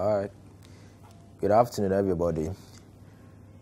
All right. Good afternoon, everybody.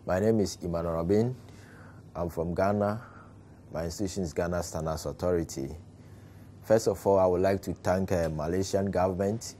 My name is Emmanuel Robin. I'm from Ghana. My institution is Ghana Standards Authority. First of all, I would like to thank uh, Malaysian government,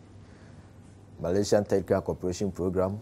Malaysian Technical Cooperation Program,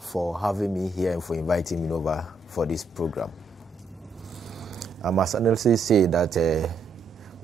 for having me here and for inviting me over for this program. I must honestly say that uh,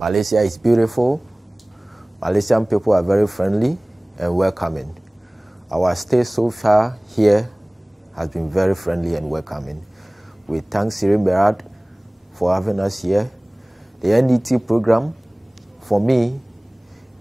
Malaysia is beautiful. Malaysian people are very friendly and welcoming. Our stay so far here has been very friendly and welcoming. We thank SIRIM Berhad for having us here. The NDT program, for me,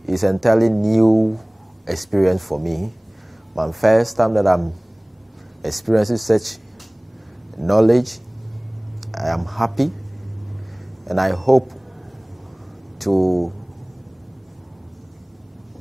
is entirely new experience for me. My first time that I'm experiencing such knowledge, I am happy, and I hope to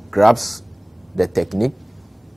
grasp the technique,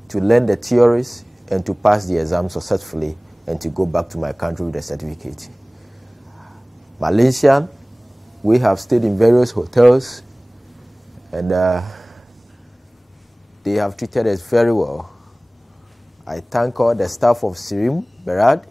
to learn the theories, and to pass the exam successfully, and to go back to my country with a certificate. Malaysian, we have stayed in various hotels, and uh, they have treated us very well. I thank all the staff of SIRIM Berhad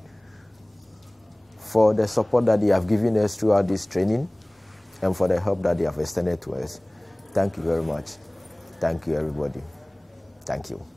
for the support that they have given us throughout this training and for the help that they have extended to us. Thank you very much. Thank you, everybody. Thank you.